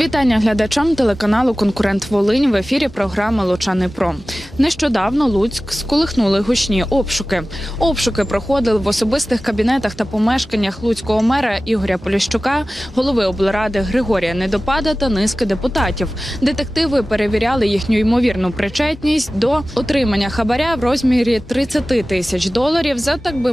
Вітання глядачам телеканалу Конкурент Волинь в ефірі програми Лучани Про. Нещодавно Луцьк сколихнули гучні обшуки. Обшуки проходили в особистих кабінетах та помешканнях луцького мера Ігоря Поліщука, голови облради Григорія Недопада та низки депутатів. Детективи перевіряли їхню ймовірну причетність до отримання хабаря в розмірі 30 тисяч доларів за так би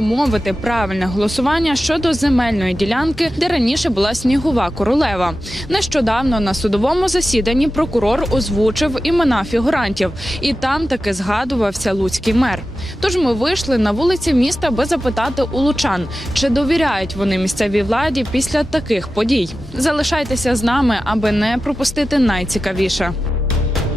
мовити правильне голосування щодо земельної ділянки, де раніше була снігова королева. Нещодавно на судовому засіданні прокурор озвучив імена фігурантів, і там таки згадувався луцький мер. Тож ми вийшли на вулиці міста, аби запитати у лучан, чи довіряють вони місцевій владі після таких подій. Залишайтеся з нами, аби не пропустити найцікавіше.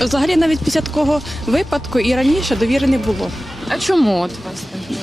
Взагалі навіть після такого випадку і раніше довіри не було. А чому от вас так?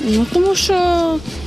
Ну тому що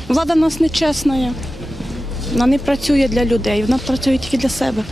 влада в нас нечесна. Вона не працює для людей, вона працює тільки для себе.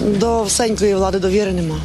До всенької влади довіри нема.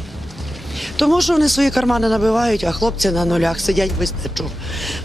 Тому що вони свої кармани набивають, а хлопці на нулях сидять без нічого,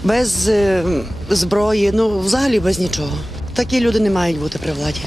без е, зброї, ну взагалі без нічого. Такі люди не мають бути при владі.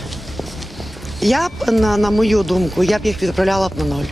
Я б, на, на мою думку, я б їх відправляла б на ноль.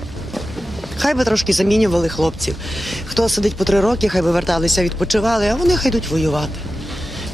Хай би трошки замінювали хлопців. Хто сидить по три роки, хай би верталися, відпочивали, а вони хай йдуть воювати.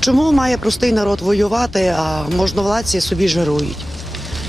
Чому має простий народ воювати, а можновладці собі жирують?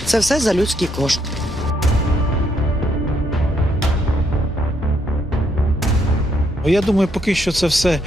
Це все за людський кошт. Я думаю, поки що це все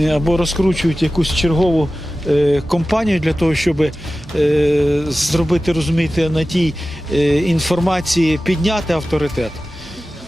е, або розкручують якусь чергову е, компанію для того, щоб е, зробити, розумієте, на тій е, інформації підняти авторитет.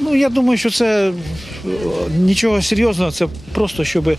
Ну, я думаю, що це е, нічого серйозного, це просто щоб е,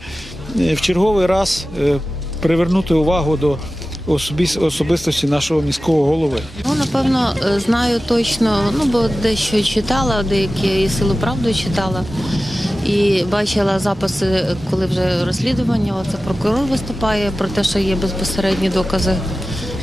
в черговий раз е, привернути увагу до особистості нашого міського голови. Ну, напевно, е, знаю точно, ну бо дещо читала, деякі і силу правду читала. І бачила записи, коли вже розслідування, оце прокурор виступає про те, що є безпосередні докази.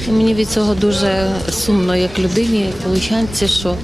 І мені від цього дуже сумно, як людині, як лучанці, що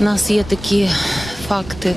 в нас є такі факти.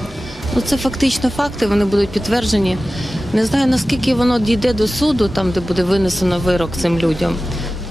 Ну, це фактично факти, вони будуть підтверджені. Не знаю, наскільки воно дійде до суду, там, де буде винесено вирок цим людям.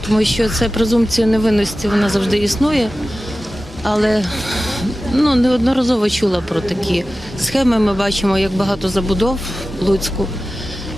Тому що це презумпція невинності, вона завжди існує. Але ну, неодноразово чула про такі схеми. Ми бачимо, як багато забудов в Луцьку,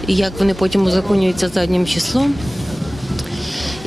і як вони потім узаконюються заднім числом.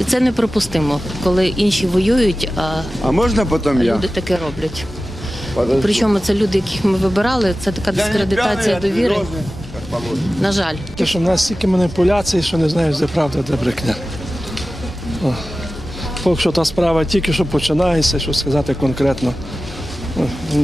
І це неприпустимо, коли інші воюють, а А можна потім я? люди таке роблять. Причому це люди, яких ми вибирали, це така дискредитація довіри. На жаль. Те, що в нас стільки маніпуляцій, що не знаєш, де правда, де брехня. Поки що та справа тільки що починається, що сказати конкретно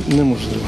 неможливо.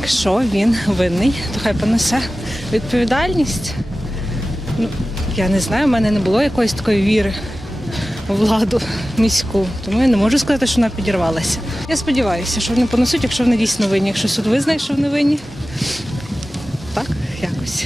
Якщо він винний, то хай понесе відповідальність. Ну, я не знаю, в мене не було якоїсь такої віри владу міську, тому я не можу сказати, що вона підірвалася. Я сподіваюся, що вони понесуть, якщо вони дійсно винні. Якщо суд визнає, що вони винні, так, якось.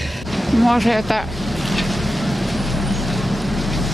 Може, это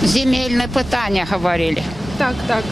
земельное питання говорили. Так, так.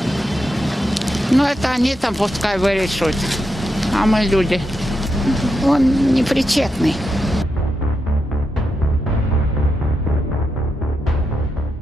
Ну, это они там пускай вирішують. А ми люди. Он непричетний.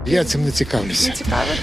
Я цим не цікавлюся.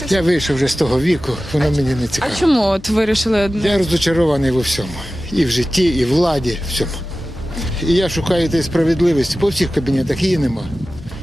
Я вийшов вже з того віку, воно мені не А чому от вирішили? Я розочарований у всьому. І в житті, і в владі, всьому. І я шукаю тієї справедливості. По всіх кабінетах її нема.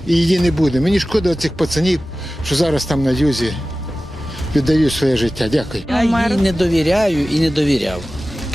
І її не буде. Мені шкода цих пацанів, що зараз там на юзі віддають своє життя. Дякую. Я їй не довіряю і не довіряв.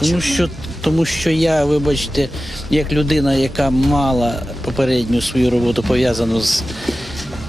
Тому що, тому що я, вибачте, як людина, яка мала попередню свою роботу пов'язану з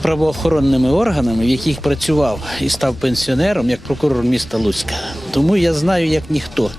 правоохоронними органами, в яких працював і став пенсіонером як прокурор міста Луцька. Тому я знаю як ніхто.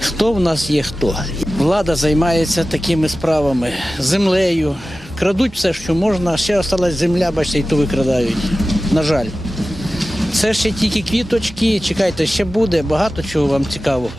Хто в нас є хто. Влада займається такими справами, землею, крадуть все, що можна, ще осталась земля, бачите, і то викрадають. На жаль. Це ще тільки квіточки. Чекайте, ще буде багато чого вам цікаво.